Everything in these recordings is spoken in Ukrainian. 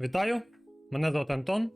Вітаю! Мене звати Антон.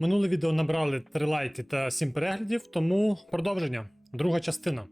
Минуле відео набрали 3 лайки та 7 переглядів, тому продовження. Друга частина.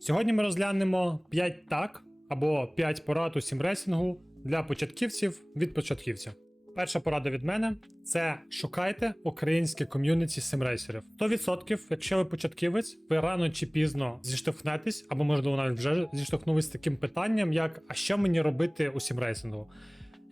Сьогодні ми розглянемо 5 так або 5 порад у сімрейсингу для початківців від початківців. Перша порада від мене це шукайте українське ком'юніті симрейсерів. 100%, якщо ви початківець, ви рано чи пізно зіштовхнетесь, або можливо навіть вже зіштовхнулись з таким питанням, як а що мені робити у сімрейсингу?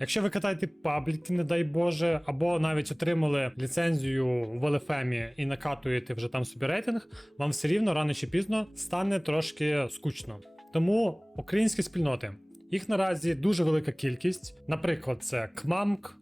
Якщо ви катаєте пабліки, не дай Боже, або навіть отримали ліцензію в LFM і накатуєте вже там собі рейтинг, вам все рівно рано чи пізно стане трошки скучно. Тому українські спільноти. Їх наразі дуже велика кількість. Наприклад, це КМАМК,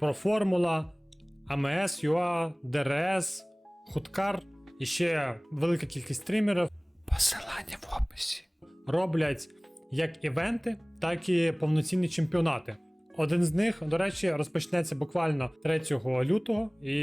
Проформула, АМС, ЮА, ДРС, Хуткар і ще велика кількість стрімерів. Посилання в описі. Роблять як івенти, так і повноцінні чемпіонати. Один з них, до речі, розпочнеться буквально 3 лютого. І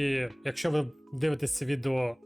якщо ви дивитесь це відео,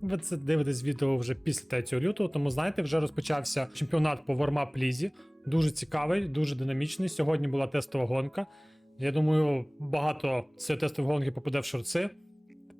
ви це дивитесь відео вже після 3 лютого, тому знаєте, вже розпочався чемпіонат по Warmap Лізі. Дуже цікавий, дуже динамічний. Сьогодні була тестова гонка. Я думаю, багато з цієї тестової гонки попаде в шорти.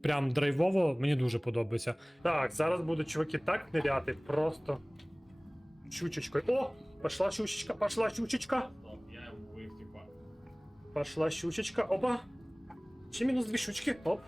Прям драйвово, мені дуже подобається. Так, зараз будуть чуваки так ниряти, просто щучечкою. О! Пошла щучечка, пошла щучечка. Пошла щучечка, опа. Ще мінус дві щучки, оп.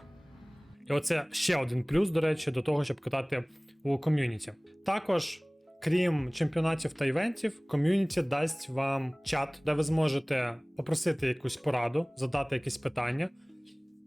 І оце ще один плюс, до речі, до того, щоб катати у ком'юніті. Також, крім чемпіонатів та івентів, ком'юніті дасть вам чат, де ви зможете попросити якусь пораду, задати якісь питання.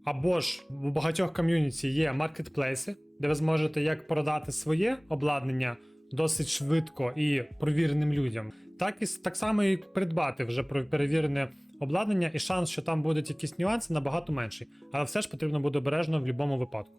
Або ж у багатьох ком'юніті є маркетплейси, де ви зможете як продати своє обладнання досить швидко і провіреним людям, так і так само і придбати вже перевірене обладнання, і шанс, що там будуть якісь нюанси, набагато менший. Але все ж потрібно буде обережно в будь-якому випадку.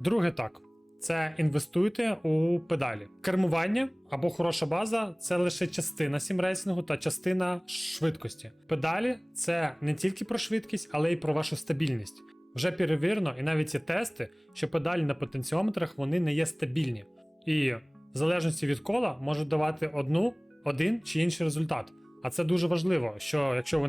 Друге так. Це інвестуйте у педалі. Кермування або хороша база це лише частина сімрейсингу та частина швидкості. Педалі це не тільки про швидкість, але й про вашу стабільність. Вже перевірено, і навіть є тести, що педалі на потенціометрах вони не є стабільні. І в залежності від кола можуть давати одну, один чи інший результат. А це дуже важливо, що якщо ви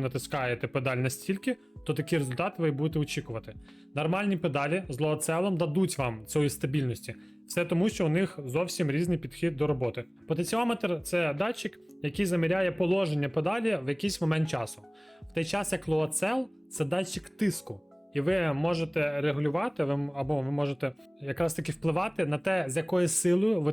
натискаєте педаль настільки, то такі результати ви будете очікувати. Нормальні педалі з лоацелом дадуть вам цієї стабільності. Все тому, що у них зовсім різний підхід до роботи. Потенціометр це датчик, який заміряє положення педалі в якийсь момент часу. В той час як лоацел це датчик тиску. І ви можете регулювати, ви, або ви можете якраз таки впливати на те, з якою силою ви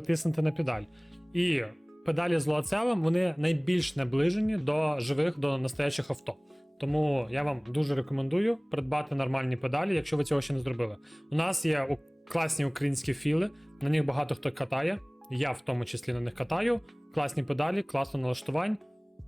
тиснете на педаль. І педалі з лоацелем вони найбільш наближені до живих, до настоящих авто. Тому я вам дуже рекомендую придбати нормальні педалі, якщо ви цього ще не зробили. У нас є класні українські філи, на них багато хто катає. Я в тому числі на них катаю. Класні педалі, класно налаштувань.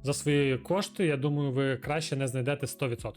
За свої кошти, я думаю, ви краще не знайдете 100%.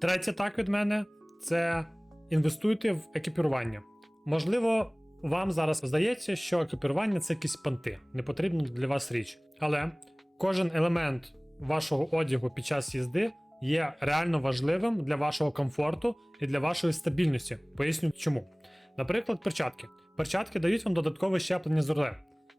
Третє так від мене це інвестуйте в екіпірування. Можливо, вам зараз здається, що екіпірування це якісь панти, не потрібна для вас річ. Але кожен елемент вашого одягу під час їзди є реально важливим для вашого комфорту і для вашої стабільності. Поясню чому. Наприклад, перчатки. Перчатки дають вам додаткове щеплення з рулем.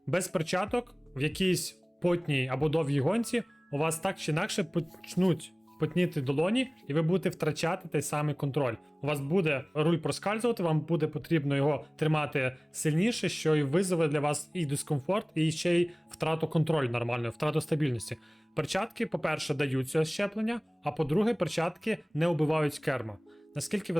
Без перчаток в якійсь потній або довгій гонці у вас так чи інакше почнуть потніти долоні, і ви будете втрачати той самий контроль. У вас буде руль проскальзувати, вам буде потрібно його тримати сильніше, що і визове для вас і дискомфорт, і ще й втрату контролю нормальної, втрату стабільності. Перчатки, по-перше, дають це щеплення, а по-друге, перчатки не убивають керма. Наскільки ви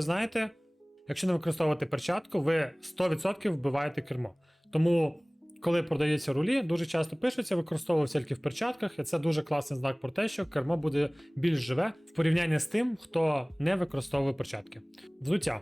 знаєте, якщо не використовувати перчатку, ви 100% вбиваєте кермо. Тому, коли продаються рулі, дуже часто пишеться, використовується тільки в перчатках, і це дуже класний знак про те, що кермо буде більш живе в порівнянні з тим, хто не використовує перчатки. Взуття.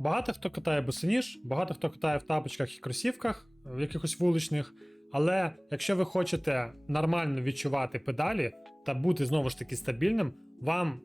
Багато хто катає босоніж, багато хто катає в тапочках і кросівках, в якихось вуличних. Але якщо ви хочете нормально відчувати педалі та бути знову ж таки стабільним, вам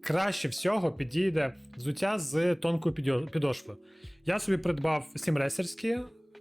краще всього підійде взуття з тонкою підошвою. Я собі придбав сімресерські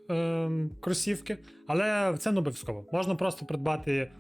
ем, кросівки, але це не обов'язково. Можна просто придбати е,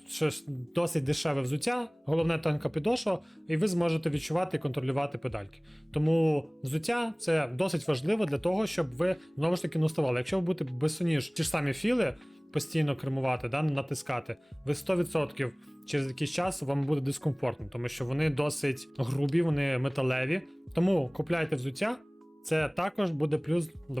щось досить дешеве взуття, головне тонка підошва, і ви зможете відчувати і контролювати педальки. Тому взуття це досить важливо для того, щоб ви знову ж таки не уставали. Якщо ви будете безсоніж ті ж самі філи, постійно кермувати, да, натискати, ви 100% через якийсь час вам буде дискомфортно, тому що вони досить грубі, вони металеві. Тому купляйте взуття, це також буде плюс до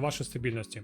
вашої стабільності.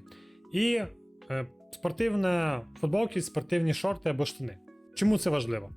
І е, спортивне футболки, спортивні шорти або штани. Чому це важливо?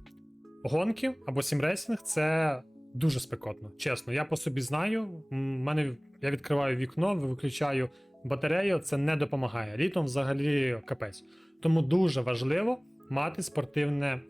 Гонки або сімрейсинг це дуже спекотно. Чесно, я по собі знаю. Мене я відкриваю вікно, виключаю батарею, це не допомагає. Літом взагалі капець. Тому дуже важливо мати спортивне,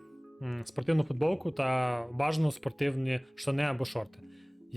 спортивну футболку та бажано спортивні штани або шорти.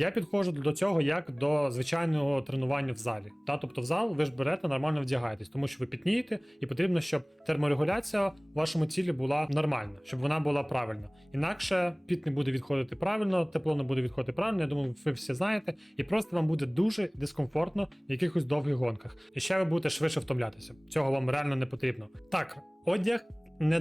Я підходжу до цього як до звичайного тренування в залі. Та, тобто в зал ви ж берете, нормально вдягаєтесь, тому що ви пітнієте, і потрібно, щоб терморегуляція в вашому тілі була нормальна, щоб вона була правильна. Інакше піт не буде відходити правильно, тепло не буде відходити правильно. Я думаю, ви всі знаєте, і просто вам буде дуже дискомфортно в якихось довгих гонках. І ще ви будете швидше втомлятися. Цього вам реально не потрібно. Так, одяг не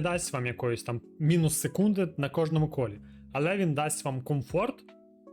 дасть вам якоїсь там мінус секунди на кожному колі, але він дасть вам комфорт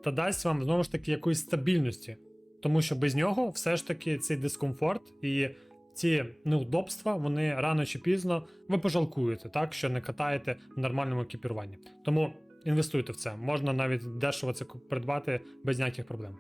та дасть вам знову ж таки якоїсь стабільності. Тому що без нього все ж таки цей дискомфорт і ці неудобства, вони рано чи пізно ви пожалкуєте, так що не катаєте в нормальному екіпіруванні. Тому інвестуйте в це. Можна навіть дешево це придбати без ніяких проблем.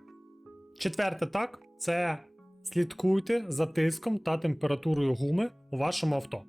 Четверте, так, це слідкуйте за тиском та температурою гуми у вашому авто.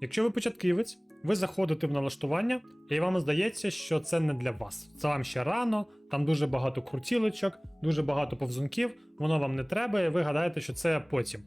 Якщо ви початківець, ви заходите в налаштування, і вам здається, що це не для вас. Це вам ще рано, там дуже багато крутілочок, дуже багато повзунків, воно вам не треба, і ви гадаєте, що це потім.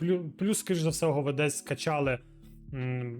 Плю- Плюс, скоріш за всього, ви десь скачали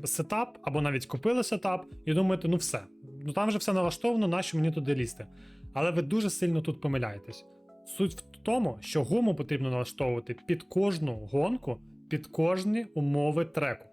сетап, або навіть купили сетап, і думаєте, ну все. Ну там вже все налаштовано, нащо мені туди лізти. Але ви дуже сильно тут помиляєтесь. Суть в тому, що гуму потрібно налаштовувати під кожну гонку, під кожні умови треку.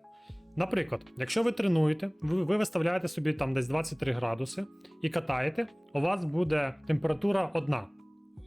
Наприклад, якщо ви тренуєте, ви, ви виставляєте собі там десь 23 градуси і катаєте, у вас буде температура одна.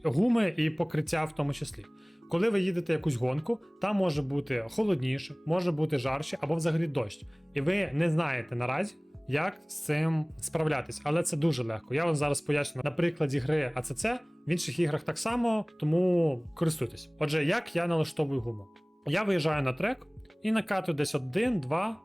Гуми і покриття в тому числі. Коли ви їдете якусь гонку, там може бути холодніше, може бути жарче або взагалі дощ. І ви не знаєте наразі, як з цим справлятись. Але це дуже легко. Я вам зараз поясню на прикладі гри АЦЦ, в інших іграх так само, тому користуйтесь. Отже, як я налаштовую гуму? Я виїжджаю на трек і накатую десь один, два,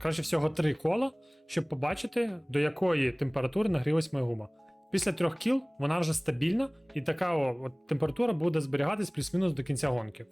краще всього три кола, щоб побачити, до якої температури нагрілась моя гума. Після трьох кіл вона вже стабільна, і така о, от, температура буде зберігатись плюс-мінус до кінця гонки.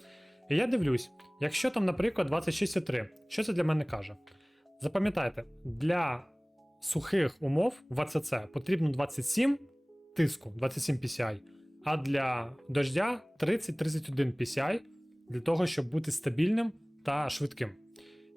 І я дивлюсь, якщо там, наприклад, 26,3, що це для мене каже? Запам'ятайте, для сухих умов в АЦЦ потрібно 27 тиску, 27 PCI, а для дождя 30-31 PCI для того, щоб бути стабільним та швидким.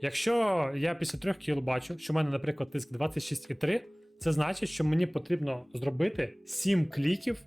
Якщо я після трьох кіл бачу, що в мене, наприклад, тиск 26,3, це значить, що мені потрібно зробити 7 кліків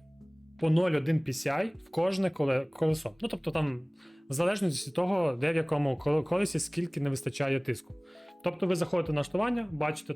по 0,1 PCI в кожне колесо. Ну тобто там, в залежності від того, де в якому коле- колесі скільки не вистачає тиску. Тобто ви заходите на налаштування, бачите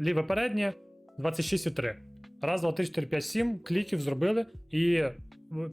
ліве переднє 26,3. Раз, два, три, чотири, п'ять, сім кліків зробили і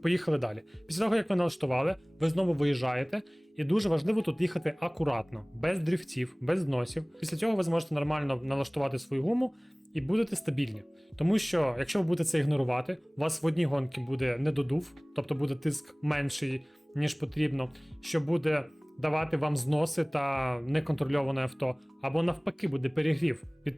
поїхали далі. Після того, як ви налаштували, ви знову виїжджаєте, і дуже важливо тут їхати акуратно, без дрифтів, без зносів. Після цього ви зможете нормально налаштувати свою гуму і будете стабільні. Тому що, якщо ви будете це ігнорувати, у вас в одній гонці буде недодув, тобто буде тиск менший, ніж потрібно, що буде давати вам зноси та неконтрольоване авто, або навпаки, буде перегрів. Від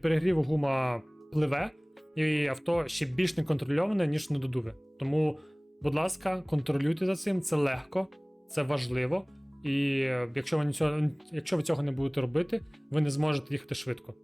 перегріву гума пливе, і авто ще більш неконтрольоване, ніж недодуве. Тому, будь ласка, контролюйте за цим, це легко, це важливо. І якщо ви, нічого, якщо ви цього не будете робити, ви не зможете їхати швидко.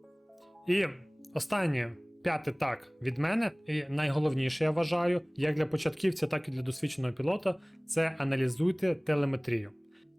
І останнє, п'яте так від мене, і найголовніше, я вважаю, як для початківця, так і для досвідченого пілота, це аналізуйте телеметрію.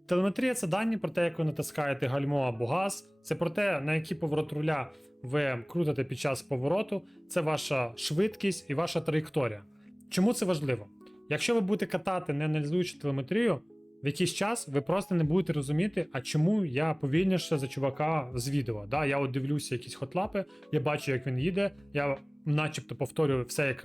Телеметрія це дані про те, як ви натискаєте гальмо або газ, це про те, на який поворот руля ви крутите під час повороту, це ваша швидкість і ваша траєкторія. Чому це важливо? Якщо ви будете катати, не аналізуючи телеметрію, в якийсь час ви просто не будете розуміти, а чому я повільніше за чувака з відео. Да? Я от дивлюся якісь хотлапи, я бачу, як він їде, я начебто повторюю все, як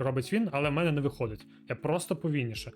робить він, але в мене не виходить. Я просто повільніше.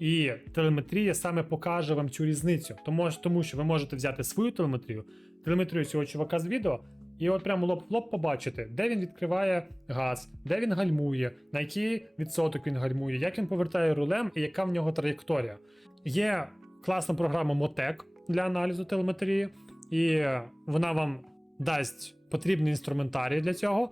І телеметрія саме покаже вам цю різницю. Тому, тому що ви можете взяти свою телеметрію, телеметрію цього чувака з відео, і от прямо лоб в лоб побачити, де він відкриває газ, де він гальмує, на який відсоток він гальмує, як він повертає рулем і яка в нього траєкторія. Є класна програма Мотек для аналізу телеметрії, і вона вам дасть потрібний інструментарій для цього,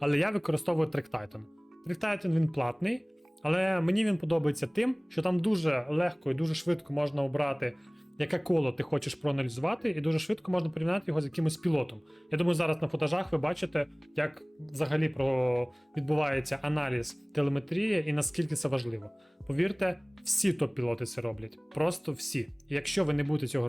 але я використовую TrackTitan. TrackTitan він платний, але мені він подобається тим, що там дуже легко і дуже швидко можна обрати, яке коло ти хочеш проаналізувати, і дуже швидко можна порівняти його з якимось пілотом. Я думаю, зараз на футажах ви бачите, як взагалі про... відбувається аналіз телеметрії і наскільки це важливо. Повірте, всі топ-пілоти це роблять. Просто всі. Якщо ви не будете цього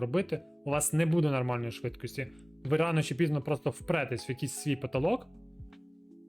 робити, у вас не буде нормальної швидкості. Ви рано чи пізно просто впретесь в якийсь свій потолок,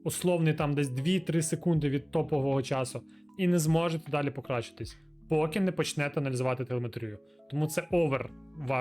условний там десь 2-3 секунди від топового часу, і не зможете далі покращитись, поки не почнете аналізувати телеметрію. Тому це овер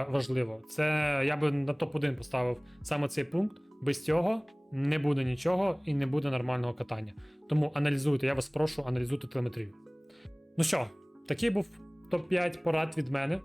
важливо. Це я би на топ-1 поставив саме цей пункт. Без цього не буде нічого і не буде нормального катання. Тому аналізуйте, я вас прошу, аналізуйте телеметрію. Ну що, такий був топ-5 порад від мене.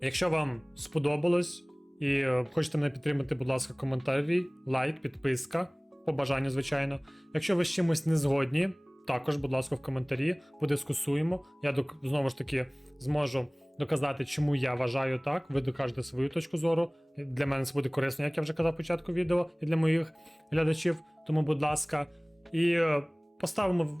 Якщо вам сподобалось і е, хочете мене підтримати, будь ласка, коментарі, лайк, підписка, по бажанню, звичайно. Якщо ви з чимось не згодні, також, будь ласка, в коментарі подискусуємо. Я знову ж таки зможу доказати, чому я вважаю так. Ви докажете свою точку зору. Для мене це буде корисно, як я вже казав початку відео, і для моїх глядачів. Тому, будь ласка, і е, поставимо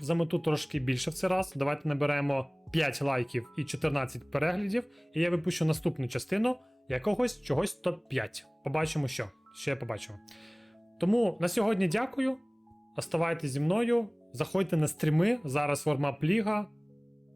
за мету трошки більше в цей раз. Давайте наберемо 5 лайків і 14 переглядів, і я випущу наступну частину якогось чогось топ-5. Побачимо, що. Ще побачимо. Тому на сьогодні дякую. Оставайтесь зі мною. Заходьте на стріми. Зараз вармап ліга.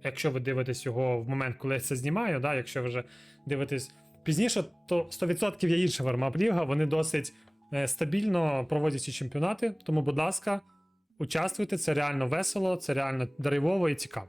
Якщо ви дивитесь його в момент, коли я це знімаю, да, якщо ви вже дивитесь пізніше, то 100% є інша вармап ліга. Вони досить е, стабільно проводять ці чемпіонати. Тому, будь ласка, участвуйте. Це реально весело, це реально драйвово і цікаво.